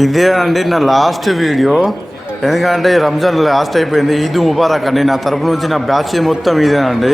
ఇదే అండి నా లాస్ట్ వీడియో ఎందుకంటే ఈ రంజాన్ లాస్ట్ అయిపోయింది ఈద్ ముబారక్ అండి నా తరపు నుంచి నా బ్యాచ్ మొత్తం ఇదేనండి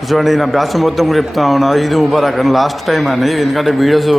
చూడండి నా బ్యాచ్ మొత్తం కూడా చెప్తా ఉన్నా ఈద్ ముబారక్ అని లాస్ట్ టైం అని ఎందుకంటే వీడియోస్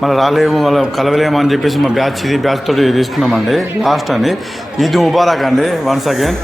మళ్ళీ రాలేము మళ్ళీ కలవలేము అని చెప్పేసి మా బ్యాచ్ ఇది బ్యాచ్ తోటి తీసుకున్నామండి లాస్ట్ అని ఈద్ ముబారక్ అండి వన్స్ అగైన్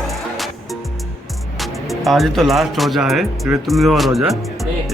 आज तो लास्ट रोजा है ఇరవై తొమ్మిదవ రోజా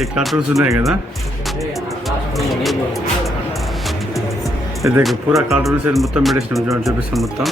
ఈ కార్టూన్స్ ఉన్నాయి కదా ఇది పూరా కార్టూన్స్ మొత్తం మెడిసిన్ చూడండి చూపిస్తాం మొత్తం.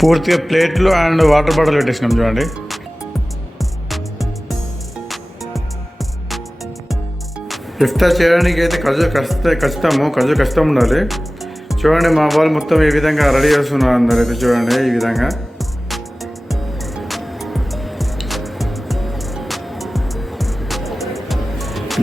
పూర్తిగా ప్లేట్లు అండ్ వాటర్ బాటిల్ పెట్టేసినాం చూడండి. ఇఫ్తా చేయడానికి అయితే ఖర్చు కష్ట కష్టము ఖర్చు కష్టం ఉండాలి. చూడండి మా వాళ్ళు మొత్తం ఈ విధంగా రెడీ చేస్తున్నారు అందరు అయితే చూడండి ఈ విధంగా.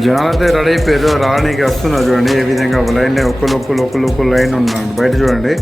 జనాలు అయితే రెడీ అయిపోయారు. రావడానికి వస్తున్నారు చూడండి ఏ విధంగా లైన్ ఒక్క లోపు ఒక్కరు లైన్ ఉన్నాడు. బయట చూడండి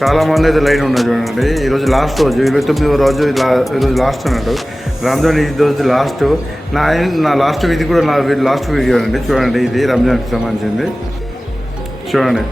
చాలా మంది అయితే లైన్ ఉన్నారు చూడండి. ఈరోజు లాస్ట్ రోజు ఇరవై తొమ్మిదో రోజు ఈరోజు లాస్ట్ అన్నట్టు రంజాన్ ఈ రోజు లాస్ట్ నా నా లాస్ట్ ఇది కూడా నా లాస్ట్ వీడియో అండి. చూడండి ఇది రంజాన్కి సంబంధించింది. చూడండి.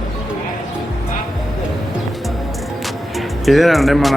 ఇదేనండి మన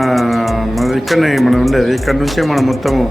మన ఇక్కడనే మనం ఉండేది. ఇక్కడ నుంచే మనం మొత్తము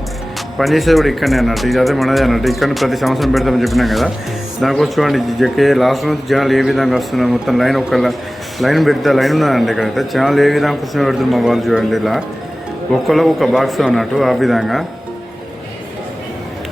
పనిచేసేది కూడా ఇక్కడనే అన్నట్టు. ఇది అదే మనదే అన్నట్టు. ఇక్కడ ప్రతి సంవత్సరం పెడతామని చెప్పినాం కదా. దానికోసం చూడండి జకే లాస్ట్ నుంచి జనాలు ఏ విధంగా వస్తున్నారు మొత్తం లైన్ ఒక లైన్ పెద్ద లైన్ ఉన్నదండి ఇక్కడైతే జనాలు ఏ విధంగా కూర్చొని పెడుతున్నారు మా వాళ్ళు చూడండి ఇలా. ఒక్కళ్ళకు ఒక బాక్స్ అన్నట్టు ఆ విధంగా.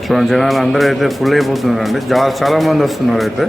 చూడండి జనాలు అందరూ అయితే ఫుల్ అయిపోతున్నారండి. చాలా మంది వస్తున్నారు అయితే.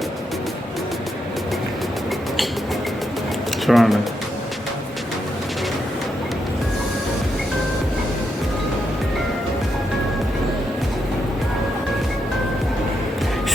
చూడండి.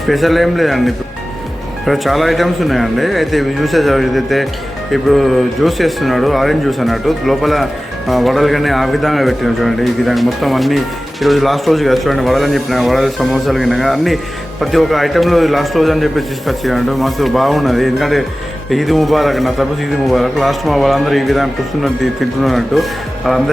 స్పెషల్ ఏం లేదండి. ఇక్కడ చాలా ఐటమ్స్ ఉన్నాయండి. అయితే ఇవి జ్యూసెస్ ఏదైతే ఇప్పుడు జ్యూస్ చేస్తున్నాడు ఆరెంజ్ జ్యూస్ అన్నట్టు. లోపల వడలుగానే వడలు కానీ ఆ విధంగా పెట్టిన చూడండి. ఈ విధంగా మొత్తం అన్ని ఈరోజు లాస్ట్ రోజు కదా చూడండి. వడలు అని చెప్పిన వడలు సమోసాలు కింద అన్ని ప్రతి ఒక్క ఐటెంలో లాస్ట్ రోజు అని చెప్పి తీసుకొచ్చినాడు మస్తు బాగున్నది. ఎందుకంటే ఈద్ ముబారక్ నా తరపు ఈద్ ముబారక్. లాస్ట్ మా వాళ్ళందరూ ఈ విధంగా కూర్చున్నట్టు తి- తింటున్నట్టు. వాళ్ళందరూ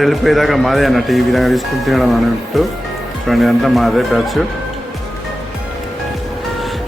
వెళ్ళిపోయేదాకా మాదే అన్నట్టు ఈ విధంగా తీసుకుని తినడం అన్నట్టు. చూడండి అంతా మాదే బ్యాచ్.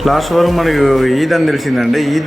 లాస్ట్ వరకు మనకు ఈద్ అని తెలిసిందండి. ఈద్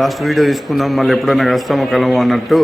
లాస్ట్ వీడియో తీసుకుందాం మళ్ళీ ఎప్పుడైనా కలుస్తామో కలము అన్నట్టు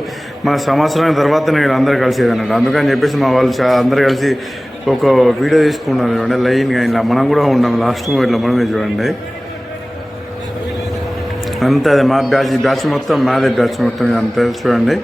మన సంవత్సరం తర్వాతనే వీళ్ళు అందరూ కలిసేది అన్నట్టు అందుకని చెప్పేసి మా వాళ్ళు అందరూ కలిసి ఒక వీడియో తీసుకున్నారు చూడండి. లైన్గా ఇలా మనం కూడా ఉన్నాం లాస్ట్ ఇట్లా మనమే చూడండి. అంతే అది మా బ్యాచ్ ఈ బ్యాచ్ మొత్తం మాదే బ్యాచ్ మొత్తం అంతే చూడండి.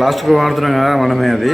లాస్ట్కు వాడుతున్నాం కదా మనమే అది.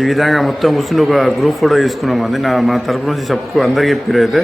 ఈ విధంగా మొత్తం కూర్చుని ఒక గ్రూప్ ఫోటో తీసుకున్నాం అది నా మా తరపు నుంచి చెప్పుకు అందరికి చెప్పారు అయితే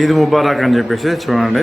ఈద్ ముబారక్ అని చెప్పేసి చూడండి.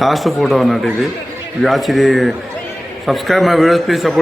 లాస్ట్ ఫోటో అన్నట్టు ఇది. వ్యాచ్ ఇది subscribe my videos please support